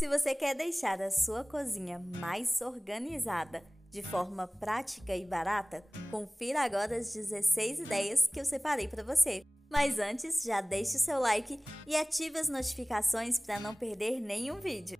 Se você quer deixar a sua cozinha mais organizada de forma prática e barata, confira agora as 16 ideias que eu separei para você. Mas antes, já deixe o seu like e ative as notificações para não perder nenhum vídeo.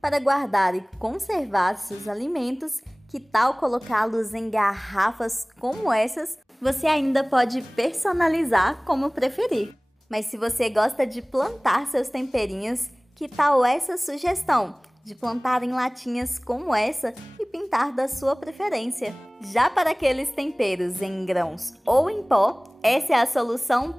Para guardar e conservar seus alimentos, que tal colocá-los em garrafas como essas? Você ainda pode personalizar como preferir. Mas se você gosta de plantar seus temperinhos, que tal essa sugestão de plantar em latinhas como essa e pintar da sua preferência? Já para aqueles temperos em grãos ou em pó, essa é a solução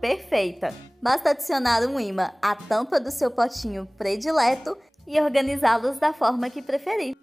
perfeita. Basta adicionar um imã à tampa do seu potinho predileto e organizá-los da forma que preferir.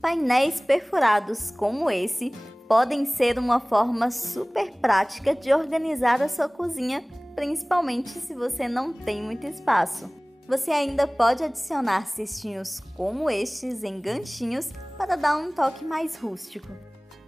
Painéis perfurados como esse podem ser uma forma super prática de organizar a sua cozinha, principalmente se você não tem muito espaço. Você ainda pode adicionar cestinhos como estes em ganchinhos para dar um toque mais rústico.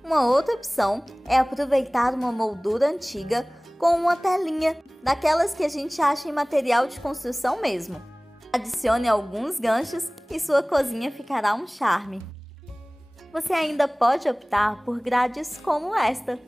Uma outra opção é aproveitar uma moldura antiga com uma telinha, daquelas que a gente acha em material de construção mesmo. Adicione alguns ganchos e sua cozinha ficará um charme. Você ainda pode optar por grades como esta,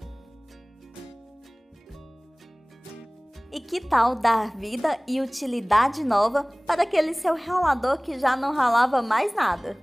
E que tal dar vida e utilidade nova para aquele seu ralador que já não ralava mais nada?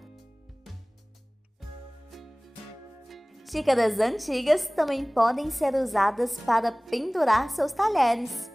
Xícaras antigas também podem ser usadas para pendurar seus talheres.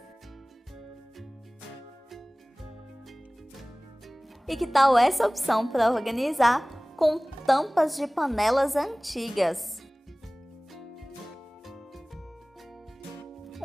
E que tal essa opção para organizar com tampas de panelas antigas?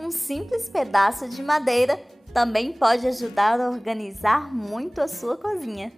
Um simples pedaço de madeira também pode ajudar a organizar muito a sua cozinha.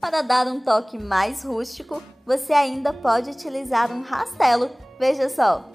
Para dar um toque mais rústico, você ainda pode utilizar um rastelo, veja só!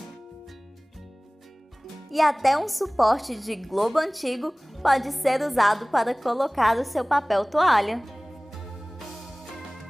E até um suporte de globo antigo pode ser usado para colocar o seu papel toalha.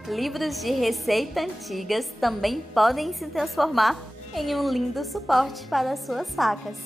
Livros de receita antigas também podem se transformar em um lindo suporte para suas facas.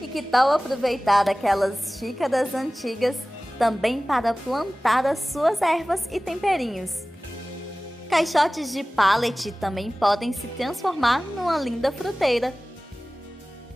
E que tal aproveitar aquelas xícaras antigas também para plantar as suas ervas e temperinhos? Caixotes de pallet também podem se transformar numa linda fruteira.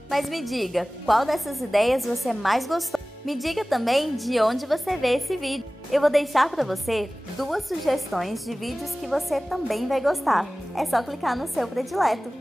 Mas me diga, qual dessas ideias você mais gostou? Me diga também de onde você vê esse vídeo. Eu vou deixar para você duas sugestões de vídeos que você também vai gostar. É só clicar no seu predileto.